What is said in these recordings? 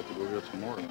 I have to go get some more. Then.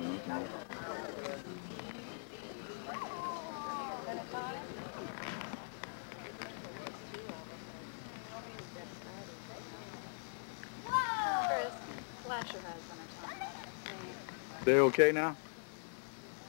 They okay now?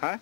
Huh?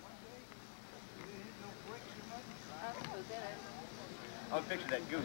I'll picture that goose.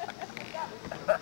Are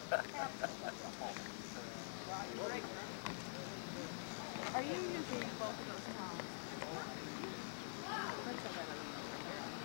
you using both of those towels?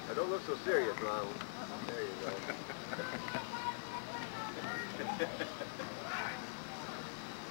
Now, don't look so serious, Ronald. There you go.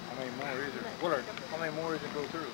How many more is it? Willard, how many more is it go through?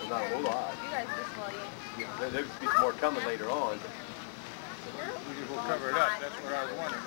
Well, not a whole lot. You guys just while you. Yeah, there, there's be more coming later on. We just will cover it up. That's what I was wondering.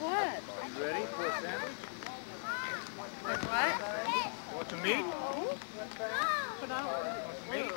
What? You ready for a sandwich? Like what? Want some meat? Put on. Want some meat?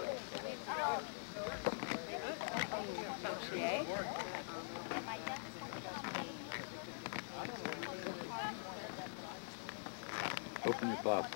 Okay. Open your box.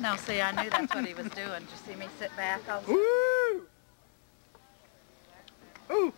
No, see, I knew that's what he was doing. Did you see me sit back? I was, Woo! Ooh!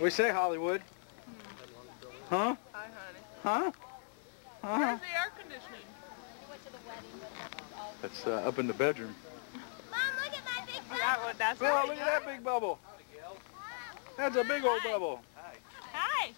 We say Hollywood. Huh? Hi, honey. Huh? Huh? Where's the air conditioning? That's uh, up in the bedroom. Look at That one, that's Oh, look at that big bubble. That's a big old bubble. Hi.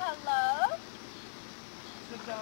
Hello? Sit down,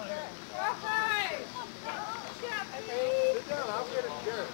I'll get a chair.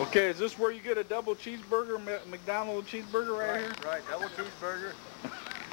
Okay, is this where you get a double cheeseburger, McDonald's cheeseburger right, here? Right, double cheeseburger,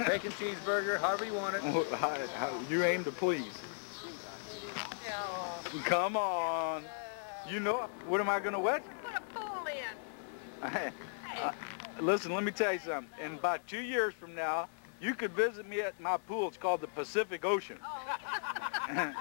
bacon cheeseburger, however you want it. Well, how, how, you aim to please. Come on. You know, what am I going to wet? Put a pool in. Uh, listen, let me tell you something. In about two years from now, you could visit me at my pool. It's called the Pacific Ocean.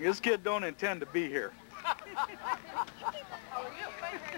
this kid don't intend to be here.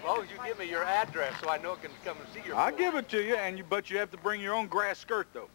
As you give me your address so I know I can come and see your I'll pool. give it to you, and you, but you have to bring your own grass skirt, though.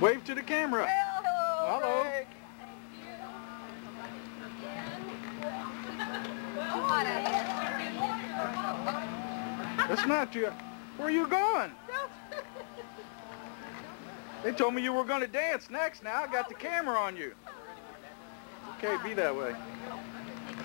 Wave to the camera. Hello. That's not you. Where are you going? They told me you were going to dance next. Now I got the camera on you. Okay, be that way.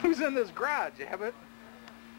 Who's in this garage, Abbott?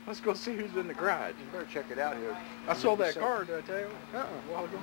Let's go see who's in the garage. You better check it out here. I sold that car, did I tell you? Uh-uh, while ago.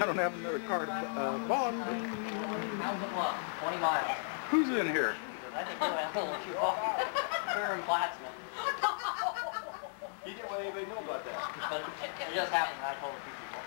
I don't have another car to uh, bought. How's it look? 20 miles. Who's in here? I think you'll have to let you off. We're in Plattsmouth. You didn't want anybody to know about that. But it just happened, I told a few people.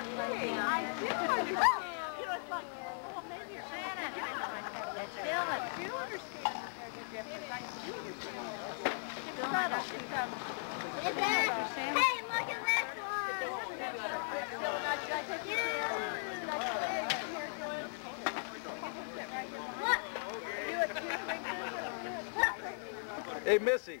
Hey, Missy,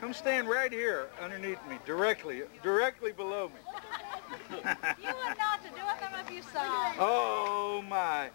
come stand right here underneath me, directly, directly below me. you would not to do it, I. Oh, my.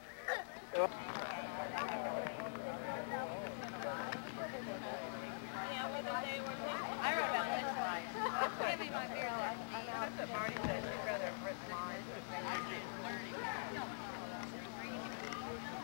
Give me my beer. That's what Marty said. She'd rather written mine.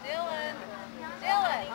Dylan. Dylan.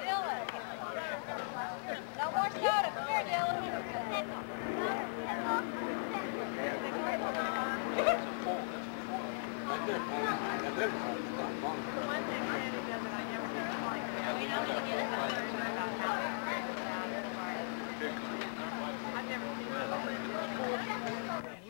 Dylan. No more soda. Come here, Dylan.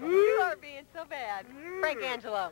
You are being so bad. Frank Angelo.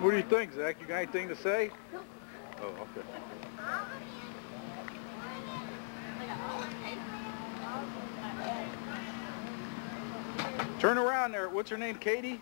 What do you think, Zach? You got anything to say? Oh, okay. Turn around there. What's her name? Katie?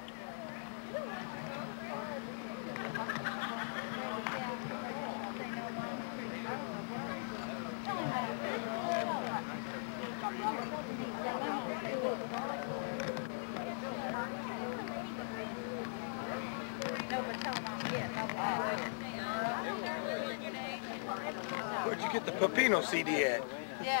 The Pepino CD at? Yeah.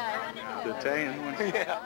The Italian one. yeah.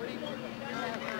We